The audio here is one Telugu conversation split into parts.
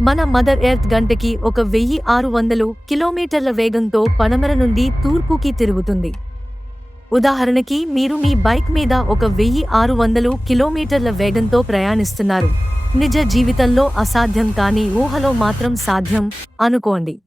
మన మదర్ ఎర్త్ గంటకి ఒక వెయ్యి ఆరు వందలు కిలోమీటర్ల వేగంతో పడమర నుండి తూర్పుకి తిరుగుతుంది. ఉదాహరణకి మీరు మీ బైక్ మీద ఒక వెయ్యి ఆరు వందలు కిలోమీటర్ల వేగంతో ప్రయాణిస్తున్నారు. నిజ జీవితంలో అసాధ్యం కానీ ఊహలో మాత్రం సాధ్యం అనుకోండి.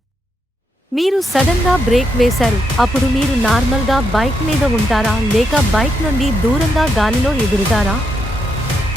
మీరు సడన్గా బ్రేక్ వేశారు అప్పుడు మీరు నార్మల్గా బైక్ మీద ఉంటారా లేక బైక్ నుండి దూరంగా గాలిలో ఎగురుతారా?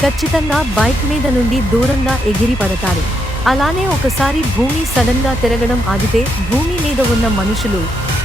ఖచ్చితంగా బైక్ మీద నుండి దూరంగా ఎగిరి పడతారు. అలానే ఒకసారి భూమి సడన్గా తిరగడం ఆగితే భూమి మీద ఉన్న మనుషులు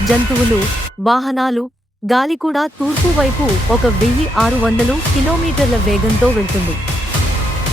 జంతువులు వాహనాలు గాలి కూడా తూర్పు వైపు ఒక వెయ్యి ఆరు వందలు కిలోమీటర్ల వేగంతో వెళ్తుంది.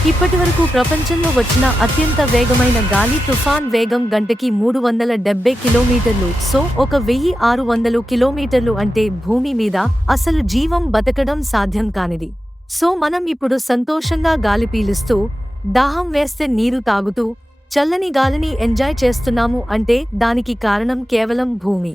ఇప్పటివరకు ప్రపంచంలో వచ్చిన అత్యంత వేగమైన గాలి తుఫాన్ వేగం గంటకి మూడు వందల డెబ్బై కిలోమీటర్లు. సో ఒక వెయ్యి ఆరు వందలు కిలోమీటర్లు అంటే భూమి మీద అసలు జీవం బతకడం సాధ్యం కానిది. సో మనం ఇప్పుడు సంతోషంగా గాలి పీలుస్తూ దాహం వేస్తే నీరు తాగుతూ చల్లని గాలిని ఎంజాయ్ చేస్తున్నాము అంటే దానికి కారణం కేవలం భూమి.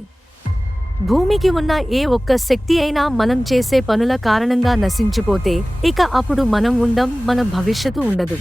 భూమికి ఉన్న ఏ ఒక్క శక్తి అయినా మనం చేసే పనుల కారణంగా నశించిపోతే ఇక అప్పుడు మనం ఉండం మన భవిష్యత్తు ఉండదు.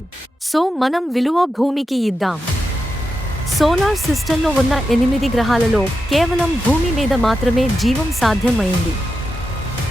సో మనం విలువ భూమికి ఇద్దాం. సోలార్ సిస్టంలో ఉన్న ఎనిమిది గ్రహాలలో కేవలం భూమి మీద మాత్రమే జీవం సాధ్యమైంది.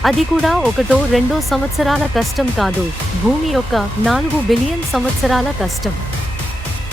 అది కూడా ఒకటో రెండో సంవత్సరాల కష్టం కాదు భూమి యొక్క నాలుగు బిలియన్ సంవత్సరాల కష్టం.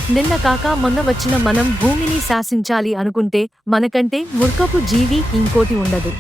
నిన్న కాక మొన్న వచ్చిన మనం భూమిని శాసించాలి అనుకుంటే మనకంటే మూర్ఖపు జీవి ఇంకోటి ఉండదు.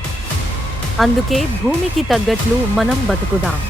అందుకే భూమికి తగ్గట్లు మనం బతుకుదాం.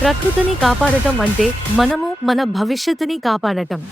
ప్రకృతిని కాపాడటం అంటే మనము మన భవిష్యత్తుని కాపాడటం.